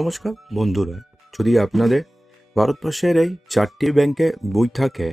নমস্কার, বন্ধুরা। যদি আপনাদের ভারতবর্ষের এই চারটি ব্যাংকে বই থাকে,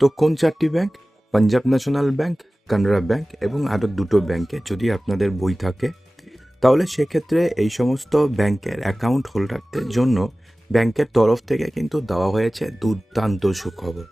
তো কোন চারটি bank? Punjab National Bank, Canara Bank এবং আরও দুটো ব্যাংকে যদি আপনাদের বই থাকে, তাহলে সেক্ষেত্রে এই সমস্ত ব্যাংকের অ্যাকাউন্ট হোল্ডারদের জন্য ব্যাংকের তরফ থেকে কিন্তু দেওয়া হয়েছে দুর্দান্ত সুখবর।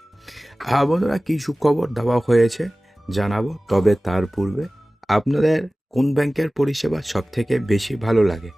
হ্যাঁ বন্ধুরা, কী সুখবর দেওয়া হয়েছে জানাব, তবে তার পূর্বে আপনাদের কোন ব্যাংকের পরিষেবা সব থেকে বেশি ভালো লাগে?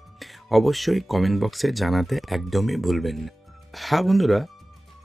অবশ্যই কমেন্ট বক্সে জানাতে একদমই ভুলবেন না। হ্যাঁ বন্ধুরা,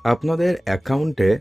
আপনাদের অ্যাকাউন্টে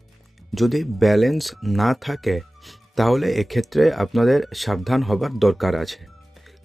যদি ব্যালেন্স না থাকে, তাহলে এক্ষেত্রে আপনাদের সাবধান হবার দরকার আছে।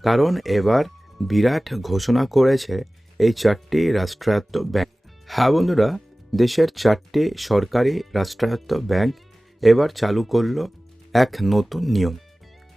কারণ এবার বিরাট ঘোষণা করেছে এই চারটি রাষ্ট্রায়ত্ত ব্যাংক। হ্যাঁ বন্ধুরা, দেশের চারটি সরকারি রাষ্ট্রায়ত্ত ব্যাংক এবার চালু করল এক নতুন নিয়ম।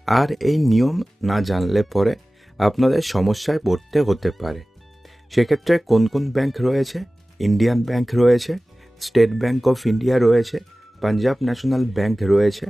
আর এই নিয়ম না জানলে পরে আপনাদের সমস্যায় পড়তে হতে পারে। সেক্ষেত্রে কোন কোন ব্যাংক রয়েছে? ইন্ডিয়ান ব্যাংক রয়েছে, স্টেট ব্যাংক অফ ইন্ডিয়া রয়েছে, পাঞ্জাব ন্যাশনাল ব্যাংক রয়েছে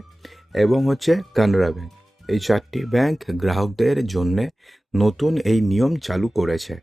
এবং হচ্ছে কানাড়া ব্যাংক। এই চারটি ব্যাংক গ্রাহকদের জন্য নতুন এই নিয়ম চালু করেছে।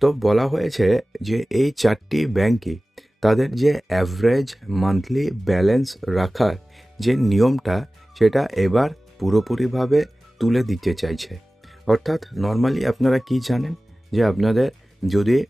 তো বলা হয়েছে যে এই চারটি ব্যাংকই তাদের যে অ্যাভারেজ মান্থলি ব্যালেন্স রাখার যে নিয়মটা, সেটা এবার পুরোপুরিভাবে তুলে দিতে চাইছে। অর্থাৎ নর্মালি আপনারা কি জানেন? যে আপনাদের যদি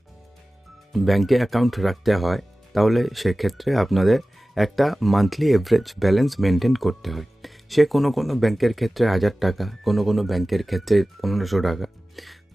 ব্যাংকে অ্যাকাউন্ট রাখতে হয়, তাহলে সেক্ষেত্রে আপনাদের একটা মান্থলি এভারেজ ব্যালেন্স মেনটেন করতে হয়। সে কোনো কোনো ব্যাংকের ক্ষেত্রে হাজার টাকা, কোনো কোনো ব্যাংকের ক্ষেত্রে পনেরোশো টাকা।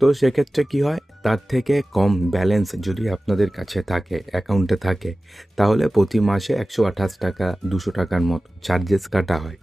তো সেক্ষেত্রে কি হয়? তার থেকে কম ব্যালেন্স যদি আপনাদের কাছে থাকে অ্যাকাউন্টে থাকে, তাহলে প্রতি মাসে একশো আঠাশ টাকা, দুশো টাকার মতো চার্জেস কাটা হয়।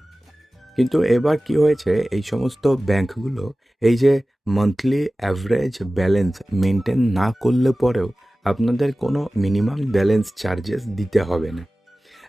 কিন্তু এবার কি হয়েছে? এই সমস্ত ব্যাংকগুলো এই যে মান্থলি অ্যাভারেজ ব্যালেন্স মেনটেন না করলে পরেও আপনাদের কোনো মিনিমাম ব্যালেন্স চার্জেস দিতে হবে না।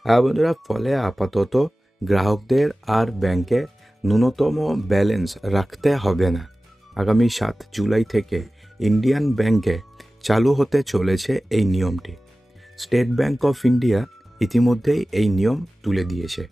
আর বন্ধুরা, ফলে আপাতত গ্রাহকদের আর ব্যাংকে ন্যূনতম ব্যালেন্স রাখতে হবে না। আগামী সাত জুলাই থেকে ইন্ডিয়ান ব্যাংকে চালু হতে চলেছে এই নিয়মটি। স্টেট ব্যাংক অফ ইন্ডিয়া ইতিমধ্যেই এই নিয়ম তুলে দিয়েছে।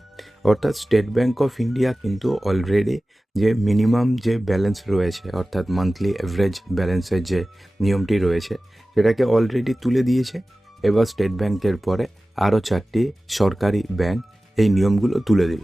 অর্থাৎ স্টেট ব্যাঙ্ক অফ ইন্ডিয়া কিন্তু অলরেডি যে মিনিমাম যে ব্যালেন্স রয়েছে, অর্থাৎ মান্থলি অ্যাভারেজ ব্যালেন্সের যে নিয়মটি রয়েছে, সেটাকে অলরেডি তুলে দিয়েছে। এবার স্টেট ব্যাংকের পরে আরও চারটি সরকারি ব্যাংক এই নিয়মগুলো তুলে দিল।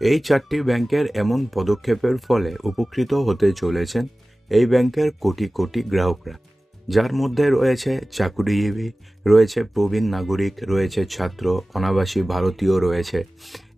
এই চারটি ব্যাংকের এমন পদক্ষেপের ফলে উপকৃত হতে চলেছেন এই ব্যাংকের কোটি কোটি গ্রাহকরা। যার মধ্যে রয়েছে চাকুরিজীবী, রয়েছে প্রবীণ নাগরিক, রয়েছে ছাত্র, অনাবাসী, ভারতীয় রয়েছে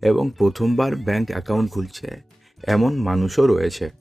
এবং প্রথমবার ব্যাংক অ্যাকাউন্ট খুলছে এমন মানুষও রয়েছে।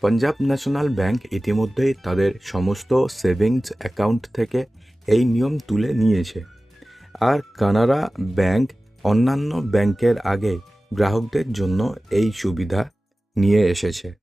পাঞ্জাব ন্যাশনাল ব্যাংক ইতিমধ্যেই তাদের সমস্ত সেভিংস অ্যাকাউন্ট থেকে এই নিয়ম তুলে নিয়েছে। আর কানাড়া ব্যাংক অন্যান্য ব্যাংকের আগে গ্রাহকদের জন্য এই সুবিধা নিয়ে এসেছে।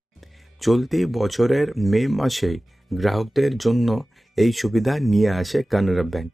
চলতি বছরের মে মাসেই গ্রাহকদের জন্য এই সুবিধা নিয়ে আসে কানাড়া ব্যাংক।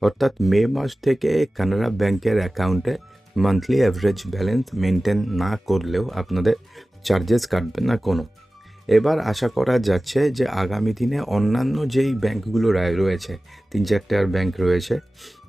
অর্থাৎ মে মাস থেকে কানাড়া ব্যাংকের অ্যাকাউন্টে মান্থলি অ্যাভারেজ ব্যালেন্স মেনটেন না করলেও আপনাদের চার্জেস কাটবে না কোনো। এবার আশা করা যাচ্ছে যে আগামী দিনে অন্যান্য যেই ব্যাংকগুলো রায় রয়েছে, তিন চারটে আর ব্যাংক রয়েছে,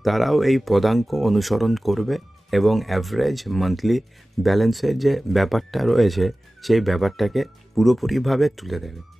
তারাও এই পদাঙ্ক অনুসরণ করবে এবং অ্যাভারেজ মান্থলি ব্যালেন্সের যে ব্যাপারটা রয়েছে, সেই ব্যাপারটাকে পুরোপুরিভাবে তুলে দেবে।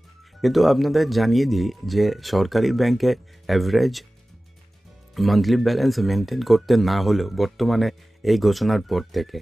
কিন্তু আপনাদের জানিয়ে দিই যে সরকারি ব্যাংকে অ্যাভারেজ মান্থলি ব্যালেন্স মেনটেন করতে না হলেও বর্তমানে এই ঘোষণার পর থেকে।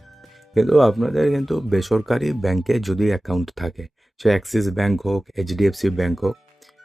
কিন্তু আপনাদের কিন্তু বেসরকারি ব্যাংকে যদি অ্যাকাউন্ট থাকে, সে অ্যাক্সিস ব্যাংক হোক এইচডিএফসি ব্যাংক হোক,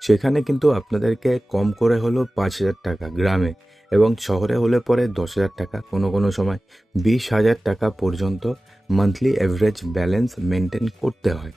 সেখানে কিন্তু আপনাদেরকে কম করে হলেও পাঁচ হাজার টাকা গ্রামে এবং শহরে হলে পরে দশ হাজার টাকা, কোনো কোনো সময় বিশ হাজার টাকা পর্যন্ত মান্থলি অ্যাভারেজ ব্যালেন্স মেনটেন করতে হয়।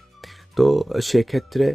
তো সেক্ষেত্রে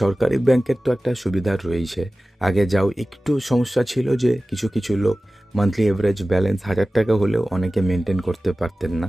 সরকারি ব্যাংকের তো একটা সুবিধা রয়েছে আগে যাও, একটু সমস্যা ছিল যে কিছু কিছু লোক মান্থলি অ্যাভারেজ ব্যালেন্স হাজার টাকা হলেও অনেকে মেনটেন করতে পারতেন না।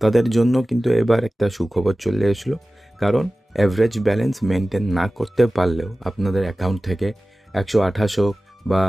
তাদের জন্য কিন্তু এবার একটা সুখবর চলে আসলো কারণ অ্যাভারেজ ব্যালেন্স মেনটেন না করতে পারলেও আপনাদের অ্যাকাউন্ট থেকে একশো আঠাশ হোক বা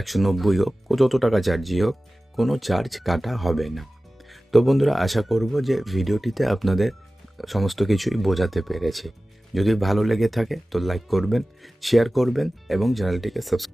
একশো নব্বই হোক, যত টাকা চার্জই হোক, কোনো চার্জ কাটা হবে না। তো বন্ধুরা, আশা করব যে ভিডিওটিতে আপনাদের সমস্ত কিছুই বোঝাতে পেরেছি। যদি ভালো লেগে থাকে তো লাইক করবেন শেয়ার করবেন এবং চ্যানেলটিকে সাবস্ক্রাইব